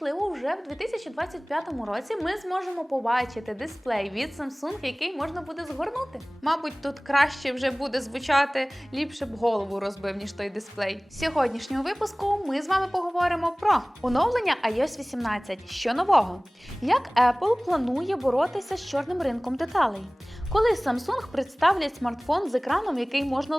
можливо, вже в 2025 році ми зможемо побачити дисплей від Samsung, який можна буде згорнути. Мабуть, тут краще вже буде звучати ліпше б голову розбив, ніж той дисплей. Сьогоднішнього випуску ми з вами поговоримо про оновлення iOS 18. Що нового? Як Apple планує боротися з чорним ринком деталей? Коли Samsung представлять смартфон з екраном, який можна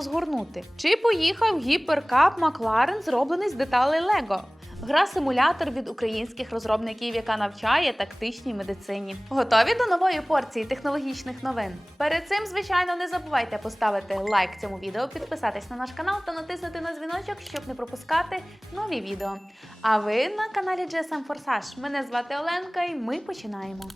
згорнути? Чи поїхав гіперкап Макларен, зроблений з деталей Lego? Гра-симулятор від українських розробників, яка навчає тактичній медицині. Готові до нової порції технологічних новин? Перед цим, звичайно, не забувайте поставити лайк цьому відео, підписатись на наш канал та натиснути на дзвіночок, щоб не пропускати нові відео. А ви на каналі GSM Forsage. Мене звати Оленка, і ми починаємо.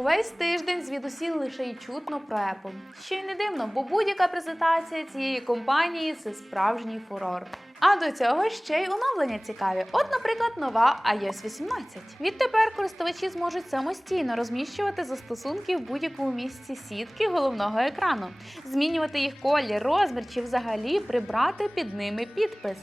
Увесь тиждень звідусіль лише й чутно про Apple. Що й не дивно, бо будь-яка презентація цієї компанії це справжній фурор. А до цього ще й оновлення цікаві. От, наприклад, нова iOS 18. Відтепер користувачі зможуть самостійно розміщувати застосунки в будь-якому місці сітки головного екрану, змінювати їх колір, розмір чи взагалі прибрати під ними підпис.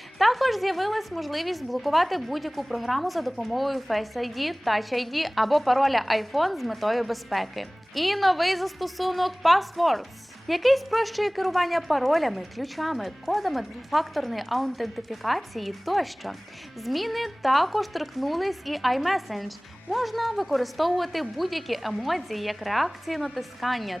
Також з'явилась можливість блокувати будь-яку програму за допомогою Face ID, Touch ID або пароля iPhone з метою безпеки. І новий застосунок Passwords, який спрощує керування паролями, ключами, кодами двофакторної аутентифікації тощо. Зміни також торкнулись і iMessage. Можна використовувати будь-які емодзії як реакції натискання,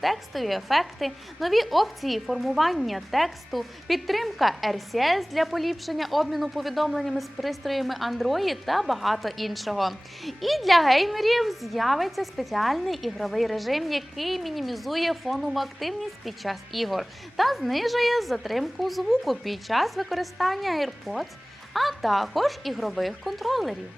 текстові ефекти, нові опції формування тексту, підтримка RCS для поліпшення обміну повідомленнями з пристроями Android та багато іншого. І для геймерів з'явиться спеціальний ігровий режим, який мінімізує фонову активність під час ігор та знижує затримку звуку під час використання AirPods а також ігрових контролерів.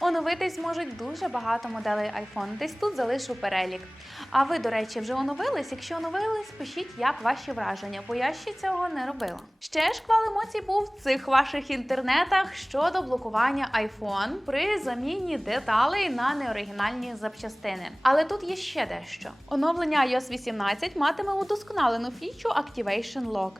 Оновитись зможуть дуже багато моделей iPhone. Десь тут залишу перелік. А ви, до речі, вже оновились? Якщо оновились, пишіть, як ваші враження, бо я ще цього не робила. Ще ж квал емоцій був в цих ваших інтернетах щодо блокування iPhone при заміні деталей на неоригінальні запчастини. Але тут є ще дещо. Оновлення iOS 18 матиме удосконалену фічу Activation Lock.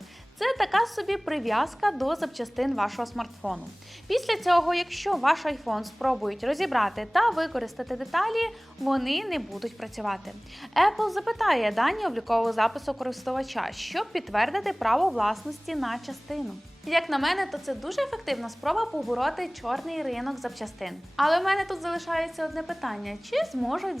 Це така собі прив'язка до запчастин вашого смартфону. Після цього, якщо ваш iPhone спробують розібрати та використати деталі, вони не будуть працювати. Apple запитає дані облікового запису користувача, щоб підтвердити право власності на частину. Як на мене, то це дуже ефективна спроба побороти чорний ринок запчастин. Але в мене тут залишається одне питання: чи зможуть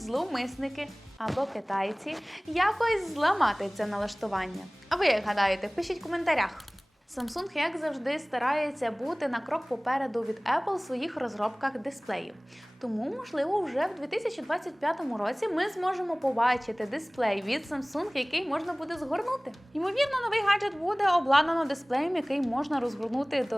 зловмисники або китайці якось зламати це налаштування? А ви як гадаєте? Пишіть в коментарях. Samsung, як завжди, старається бути на крок попереду від Apple в своїх розробках дисплеїв. Тому, можливо, вже в 2025 році ми зможемо побачити дисплей від Samsung, який можна буде згорнути. Ймовірно, новий гаджет буде обладнано дисплеєм, який можна розгорнути до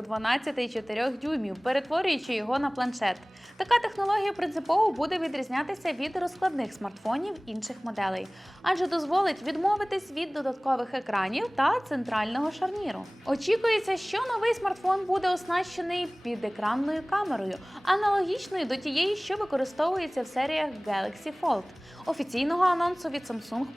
12,4 дюймів, перетворюючи його на планшет. Така технологія принципово буде відрізнятися від розкладних смартфонів інших моделей, адже дозволить відмовитись від додаткових екранів та центрального шарніру. Очікується, що новий смартфон буде оснащений підекранною камерою, аналогічною до тієї, що використовується в серіях Galaxy Fold. Офіційного анонсу від Samsung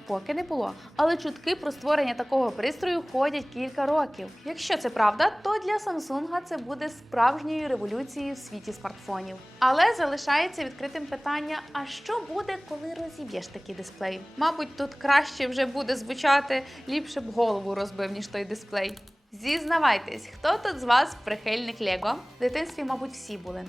поки не було, але чутки про створення такого пристрою ходять кілька років. Якщо це правда, то для Samsung це буде справжньою революцією в світі смартфонів. Але залишається відкритим питання: а що буде, коли розіб'єш такий дисплей? Мабуть, тут краще вже буде звучати ліпше б голову розбив, ніж той дисплей. Зізнавайтесь, хто тут з вас прихильник Лего? В дитинстві, мабуть, всі були.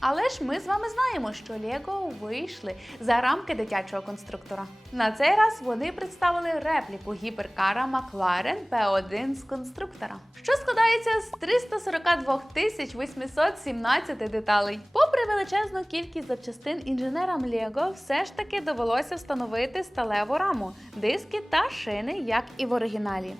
Але ж ми з вами знаємо, що Лего вийшли за рамки дитячого конструктора. На цей раз вони представили репліку гіперкара Макларен P1 з конструктора, що складається з 342 тисяч 817 деталей. Попри величезну кількість запчастин інженерам Лего, все ж таки довелося встановити сталеву раму, диски та шини, як і в оригіналі.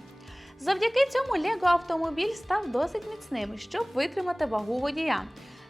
Завдяки цьому Lego автомобіль став досить міцним, щоб витримати вагу водія.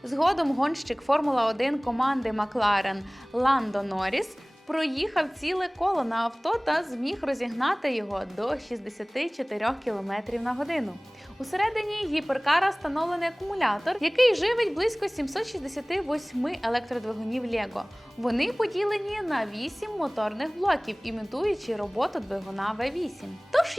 Згодом гонщик Формула 1 команди Макларен Ландо Норріс проїхав ціле коло на авто та зміг розігнати його до 64 км на годину. Усередині гіперкара встановлений акумулятор, який живить близько 768 електродвигунів Lego. Вони поділені на 8 моторних блоків, імітуючи роботу двигуна V8. Тож,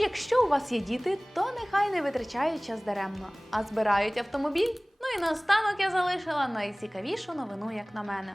якщо у вас є діти, то нехай не витрачають час даремно, а збирають автомобіль. Ну і наостанок я залишила найцікавішу новину, як на мене.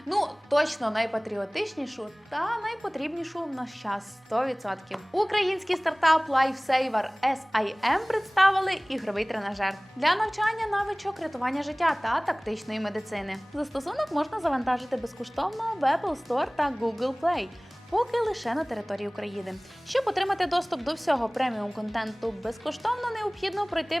Ну, точно найпатріотичнішу та найпотрібнішу в наш час 100%. Український стартап Lifesaver SIM представили ігровий тренажер для навчання навичок рятування життя та тактичної медицини. Застосунок можна завантажити безкоштовно в Apple Store та Google Play. Поки лише на території України. Щоб отримати доступ до всього преміум контенту безкоштовно, необхідно пройти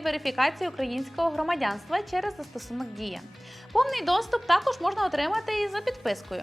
верифікацію українського громадянства через застосунок Дія. Повний доступ також можна отримати і за підпискою.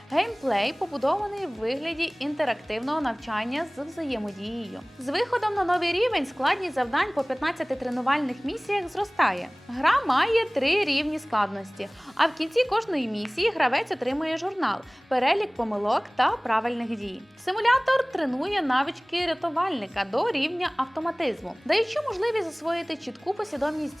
Геймплей побудований в вигляді інтерактивного навчання з взаємодією. З виходом на новий рівень складність завдань по 15 тренувальних місіях зростає. Гра має три рівні складності, а в кінці кожної місії гравець отримує журнал, перелік помилок та правильних дій. Симулятор тренує навички рятувальника до рівня автоматизму, даючи можливість засвоїти чітку послідовність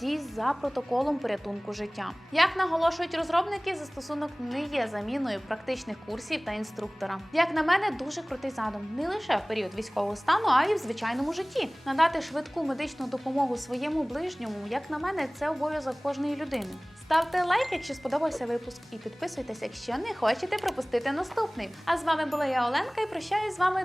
дій за протоколом порятунку життя. Як наголошують розробники, застосунок не є заміною практичних курсів та інструктора. Як на мене, дуже крутий задум не лише в період військового стану, а й в звичайному житті. Надати швидку медичну допомогу своєму ближньому, як на мене, це обов'язок кожної людини. Ставте лайк, якщо сподобався випуск, і підписуйтесь, якщо не хочете пропустити наступний. А з вами була я Оленка і прощаюсь з вами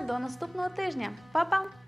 до наступного тижня. Па-па!